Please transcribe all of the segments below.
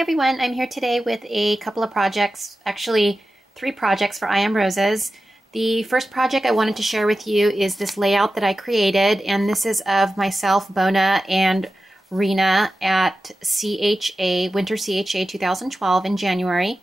everyone, I'm here today with a couple of projects, actually three projects for I Am Roses. The first project I wanted to share with you is this layout that I created, and this is of myself, Bona, and Rena at CHA, Winter CHA 2012 in January.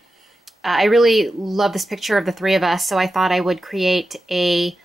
Uh, I really love this picture of the three of us, so I thought I would create a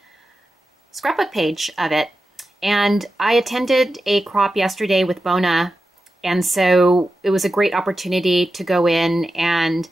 scrapbook page of it. And I attended a crop yesterday with Bona and so it was a great opportunity to go in and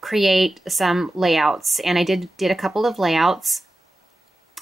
create some layouts. And I did, did a couple of layouts.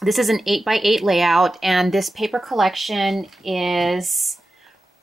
This is an 8 by 8 layout, and this paper collection is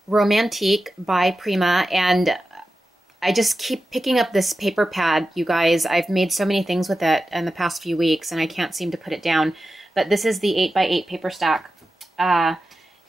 Romantique by Prima. And I just keep picking up this paper pad, you guys. I've made so many things with it in the past few weeks, and I can't seem to put it down. But this is the 8 by 8 paper stack. Uh,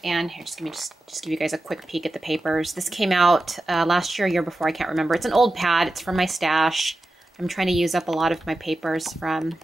and here, just give me just, just give you guys a quick peek at the papers. This came out uh, last year, year before, I can't remember. It's an old pad. It's from my stash. I'm trying to use up a lot of my papers from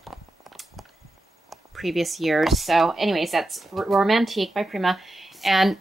previous years. So anyways, that's Romantique by Prima. And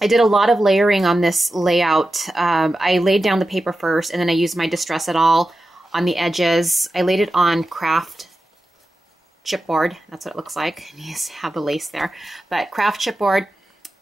I did a lot of layering on this layout. Um, I laid down the paper first, and then I used my Distress It All on the edges. I laid it on craft chipboard. That's what it looks like. And you have the lace there. But craft chipboard.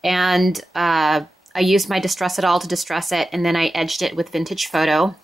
And uh, I used my Distress It All to distress it. And then I edged it with Vintage Photo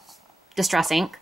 Distress ink.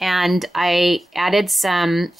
And I added some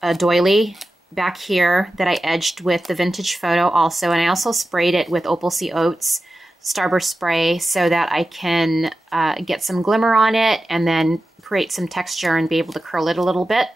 uh, doily back here that I edged with the Vintage Photo also. And I also sprayed it with Opal Sea Oats Starburst spray so that I can uh, get some glimmer on it and then create some texture and be able to curl it a little bit.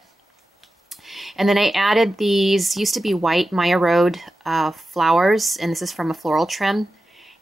And then I added these, used to be white Maya Road uh, flowers, and this is from a floral trim.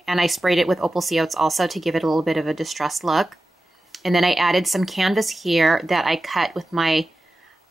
And I sprayed it with Opal Sea Oats also to give it a little bit of a distressed look. And then I added some canvas here that I cut with my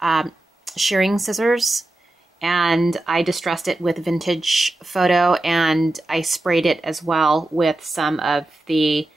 um, shearing scissors. And I distressed it with Vintage Photo, and I sprayed it as well with some of the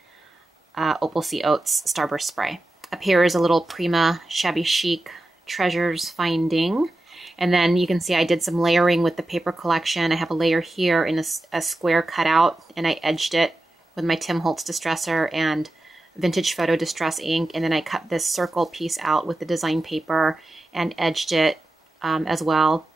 uh, Opal Sea Oats Starburst spray. Up here is a little Prima Shabby Chic Treasures Finding. And then you can see I did some layering with the paper collection. I have a layer here in a, a square cutout and I edged it with my Tim Holtz Distresser and Vintage Photo Distress ink. And then I cut this circle piece out with the design paper and edged it um, as well.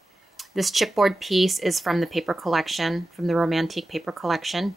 This chipboard piece is from the paper collection, from the Romantique paper collection.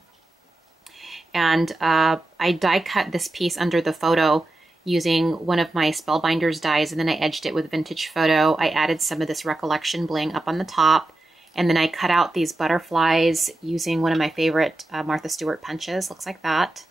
And uh, I die cut this piece under the photo using one of my Spellbinders dies and then I edged it with Vintage Photo. I added some of this Recollection bling up on the top and then I cut out these butterflies using one of my favorite uh, Martha Stewart punches. Looks like that.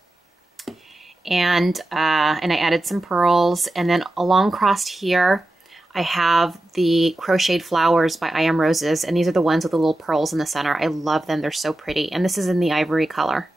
And, uh, and I added some pearls and then along crossed here I have the Crocheted Flowers by I Am Roses and these are the ones with the little pearls in the center. I love them. They're so pretty. And this is in the ivory color.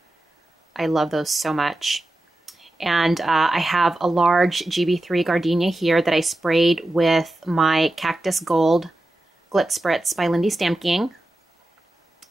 I love those so much. And uh, I have a large GB3 gardenia here that I sprayed with my Cactus Gold Glitz Spritz by Lindy's Stamp Gang.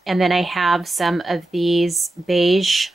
And then I have some of these beige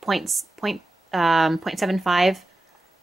points, point, um, 0.75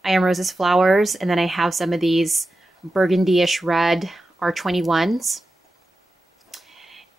I Am Roses flowers. And then I have some of these burgundy-ish red R21s.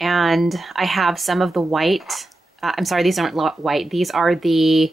And I have some of the white, uh, I'm sorry, these aren't white. These are the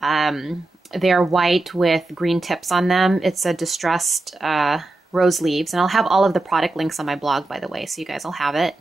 um, they're white with green tips on them. It's a distressed uh, rose leaves. And I'll have all of the product links on my blog, by the way, so you guys will have it.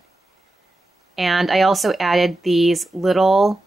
And I also added these little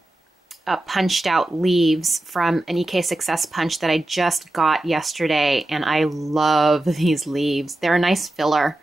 uh, punched out leaves from an EK Success punch that I just got yesterday. And I love these leaves. They're a nice filler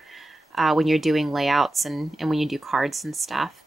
uh, when you're doing layouts and, and when you do cards and stuff.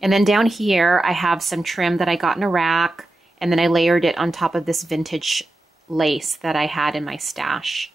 And then down here, I have some trim that I got in a rack and then I layered it on top of this vintage lace that I had in my stash.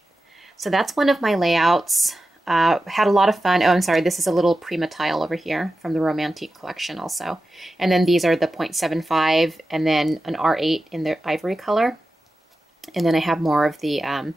So that's one of my layouts. Uh, had a lot of fun. Oh, I'm sorry, this is a little Prima tile over here from the Romantique collection also. And then these are the 0.75 and then an R8 in the ivory color. And then I have more of the, um,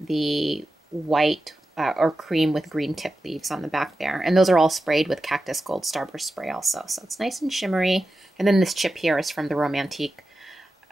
the white uh, or cream with green tip leaves on the back there. And those are all sprayed with Cactus Gold Starburst spray also. So it's nice and shimmery. And then this chip here is from the Romantique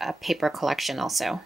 a paper collection also.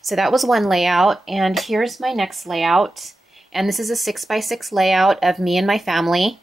So that was one layout, and here's my next layout. And this is a six by six layout of me and my family.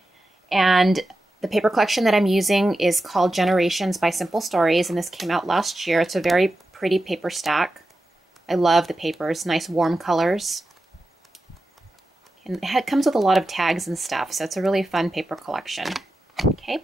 And the paper collection that I'm using is called Generations by Simple Stories, and this came out last year. It's a very pretty paper stack. I love the papers, nice warm colors. And it comes with a lot of tags and stuff, so it's a really fun paper collection. Okay,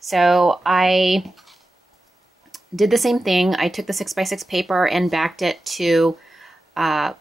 so I did the same thing. I took the 6x6 paper and backed it to uh,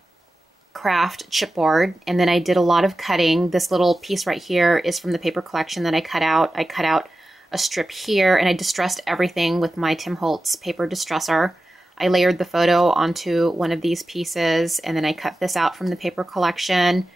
craft chipboard and then I did a lot of cutting. This little piece right here is from the paper collection that I cut out. I cut out a strip here and I distressed everything with my Tim Holtz paper distressor. I layered the photo onto one of these pieces and then I cut this out from the paper collection.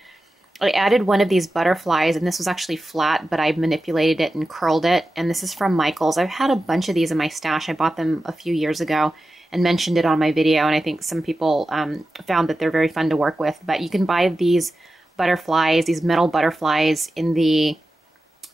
I added one of these butterflies and this was actually flat but I manipulated it and curled it and this is from Michaels. I've had a bunch of these in my stash. I bought them a few years ago and mentioned it on my video, and I think some people um, found that they're very fun to work with. But you can buy these butterflies, these metal butterflies, in the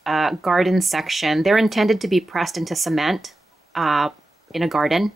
uh, garden section. They're intended to be pressed into cement uh, in a garden,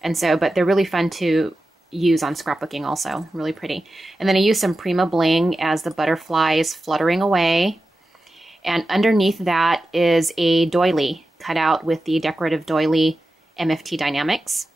and so, but they're really fun to use on scrapbooking also, really pretty. And then I use some Prima Bling as the butterfly is fluttering away. And underneath that is a doily cut out with the decorative doily MFT Die-namics.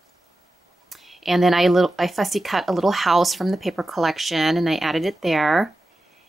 And then I, little, I fussy cut a little house from the paper collection and I added it there.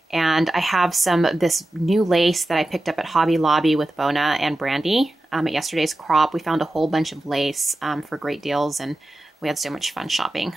And I have some this new lace that I picked up at Hobby Lobby with Bona and Brandy um, at yesterday's crop. We found a whole bunch of lace um, for great deals and we had so much fun shopping.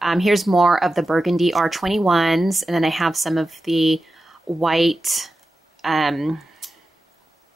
Um, here's more of the Burgundy R21s and then I have some of the white um,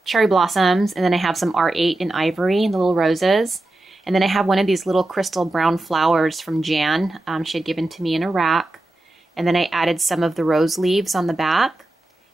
cherry blossoms and then I have some R8 in ivory, and the little roses. And then I have one of these little crystal brown flowers from Jan. Um, she had given to me in a rack. And then I added some of the rose leaves on the back.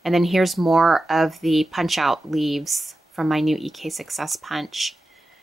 And then here's more of the punch out leaves from my new EK Success punch.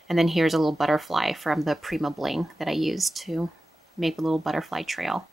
And then here's a little butterfly from the Prima Bling that I used to make a little butterfly trail.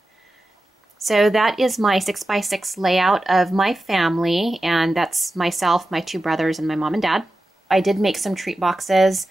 So that is my 6x6 layout of my family, and that's myself, my two brothers, and my mom and dad. I did make some treat boxes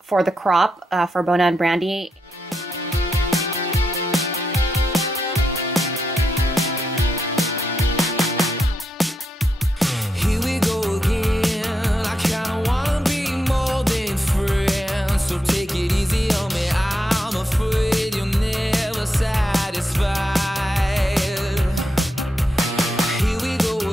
for the crop uh, for Bona and Brandy.